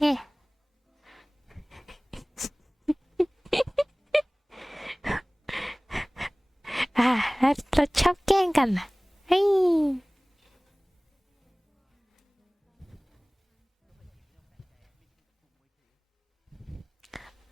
เนี่ยอ่าเราชอบแกล้งกันนะเฮ้ย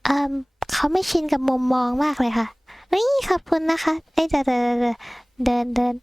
อืมเขาไม่ชินกับมุมมองมากเลยค่ะเฮ้ยขอบคุณนะคะเอ้เดินเดินเดินเดิน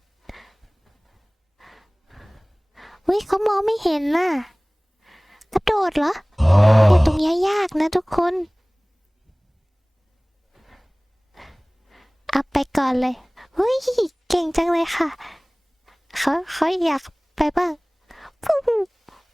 เฮ้ยเขามองไม่เห็นน่ะกระโดดเหรอ เนี่ยตรงนี้ยากนะทุกคนเอาไปก่อนเลยเฮ้ยเก่งจังเลยค่ะ เขาเขาอยากไปบ้าง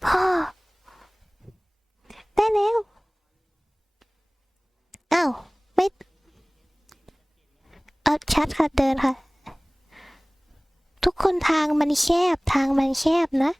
พ่อได้แล้วอ้าวไม่เออชัดค่ะเดินค่ะ ทุกคนทางมันแคบทางมันแคบนะ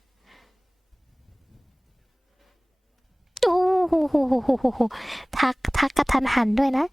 โอ้โห ทักทักกระทันหันด้วยนะ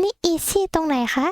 นี่อีซี่ตรงไหนคะ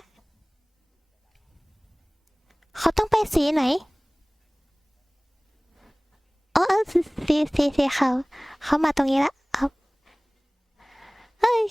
เขาต้องไปสีไหนอ๋อเออสีสีสีเขา เขามาตรงนี้ละเอาเฮ้ย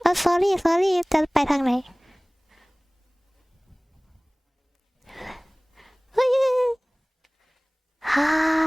เออ sorry sorry จะไปทางไหน เฮ้ย ค่ะ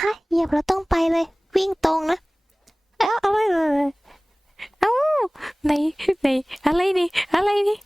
ฮะ เหยียบเราต้องไปเลย วิ่งตรงนะ เอ้าอะไรเลยเอ้าในในอะไรนี่ อะไรนี่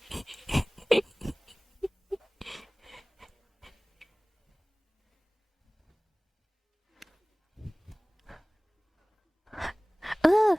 เออ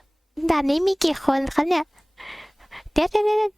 ด่านนี้มีกี่คนคะเนี่ย เดี๋ยวเดี๋ยว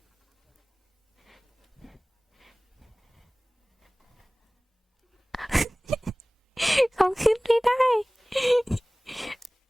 เขาขึ้นไม่ได้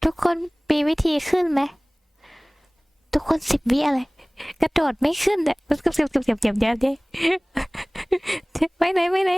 ทุกคนมีวิธีขึ้นไหม ทุกคนสิบวิอะไร กระโดดไม่ขึ้นเนี่ยมันก็เสียบเสียบเสียบเสียบเดี๋ยวเดี๋ยวไปไหนไปไหน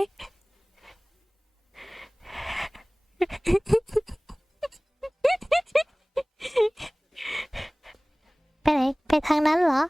ไปไหน ไปทางนั้นเหรอ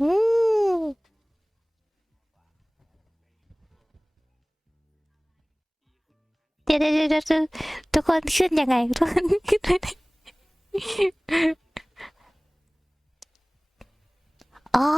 อืมเดี๋ยวเดี๋ยวเดี๋ยวเดี๋ยวทุกคนขึ้นยังไงทุกคนขึ้นไปไหนอ๋อ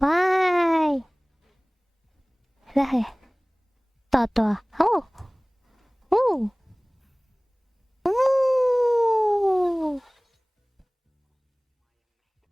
ไม่ ได้ต่อตัวโอ้โอ้โอ้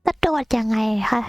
กระโดดยังไงคะ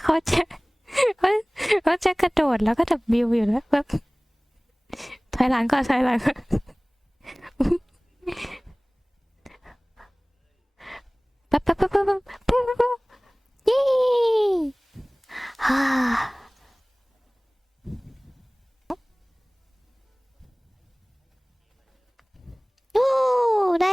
เขาจะเขาเขาจะกระโดดแล้วก็ดับบิวอยู่แล้วแบบถอยหลังก่อนถอยหลังก่อนปั๊บปั๊บปั๊บปั๊บปั๊บปั๊บปั๊บปั๊บยี่ฮ่าโอ้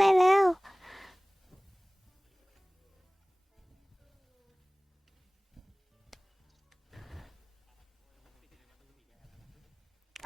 ได้แล้วได้แล้ว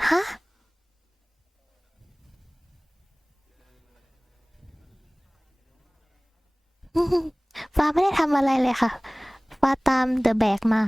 ฮะ ฟ้าไม่ได้ทำอะไรเลยค่ะ ฟ้าตามเดอะแบกมา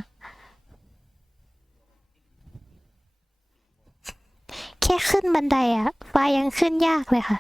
แค่ขึ้นบันไดอะฟ้ายังขึ้นยากเลยค่ะ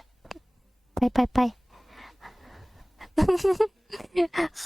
ไปไปไป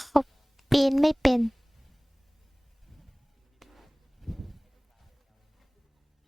เขาปีนไม่เป็น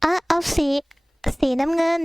อะเอาสี สีน้ำเงิน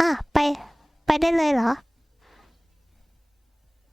อะ ไป ไปได้เลยเหรอ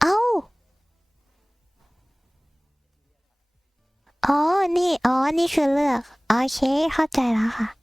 เอ้าอ๋อ นี่ อ๋อ นี่คือเลือก โอเค เข้าใจแล้วค่ะ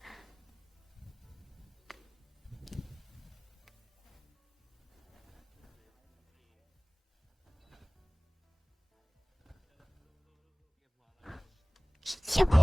ย่าไป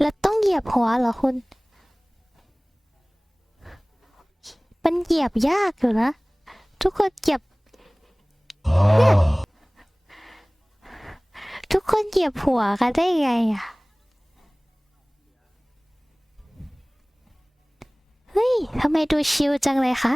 เราต้องเหยียบบหัวเหรอคุณ มันเหยียบยากอยู่นะ ทุกคนเหยียบเนี่ยทุกคนเหยียบหัวกันได้ไงอะ เฮ้ยทำไมดูชิลจังเลยคะ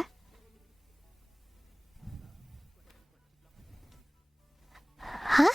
ฮะ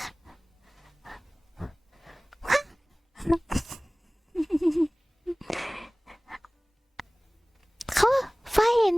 เขาไฟเห็น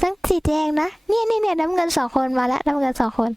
ทั้งสีแด งนะ เนี่ยเนี่ยเนี่ยน้ำเงินสองคนมาแล้วน้ำเงินสองคน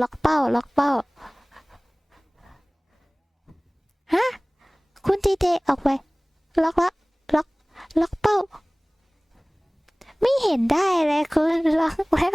ล็อกเป้า ล็อกเป้า ฮะ คุณตีเดออกไป ล็อกละล็อก ล็อกเป้า ไม่เห็นได้เลยคุณล็อกแล้ว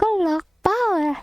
ก็ล็อกเป้าอะ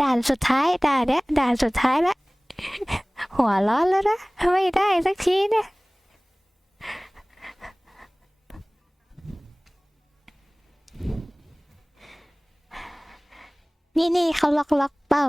ด่านสุดท้ายด่านเนี้ยด่านสุดท้ายแล้วหัวร้อนแล้วนะ ไม่ได้สักทีเนี่ย นี่นี่เขาล็อกล็อกเป้า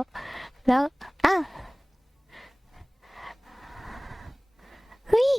แล้วอ้าวเฮ้ย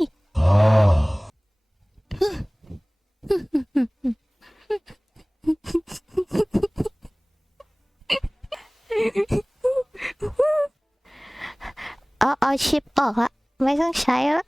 เอาเอาชิปออกละไม่ต้องใช้ละ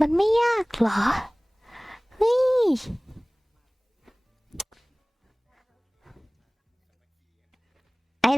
มันไม่ยากเหรอ เฮ้ย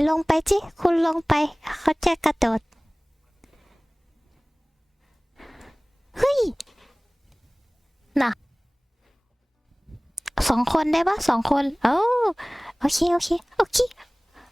ลงไปจิคุณลงไป เขาจะกระโดดเฮ้ยน่ะสองคนได้ปะสองคนโอ้โอเค โอเค โอเค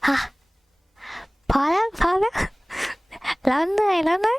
ฮะพอแล้ว พอแล้ว แล้วเหนื่อยแล้วนะ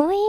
อุ้ย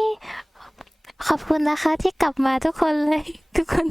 ขอบคุณนะคะที่กลับมาทุกคนเลย ทุกคน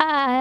อ่าว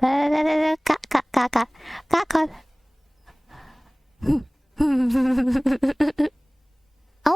กะกะกะกะกะก่อนเอ้า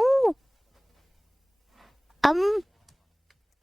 อืม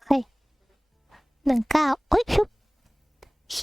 เฮ้ยหนึ่งเก้าโอ้ยชุบโอเค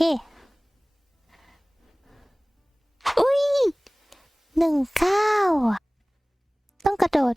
อุ้ยหนึ่งเก้าต้องกระโดด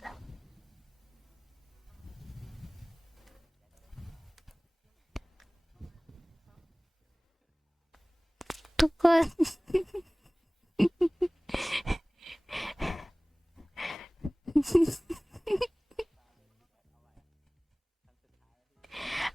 ทุกคน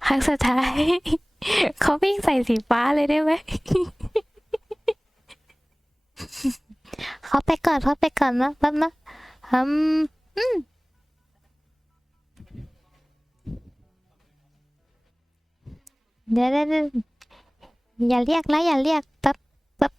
ครั้งสุดท้ายเขาวิ่งใส่สีฟ้าเลยได้ไหม เขาไปก่อนเขาไปก่อนนะแป๊บนะอืมอืมเดี๋ยวเดี๋ยวเดี๋ยว อย่าเรียกนะอย่าเรียกแป๊บแป๊บ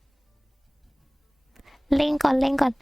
เล็งก่อนเล็งก่อน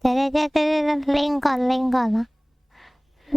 เดี๋ยวเดี๋ยวเดี๋ยวเดี๋ยวเดี๋ยวเล็งก่อนเล็งก่อนนะ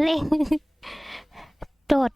เล็งโดด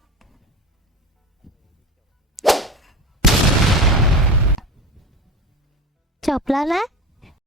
จบแล้วนะ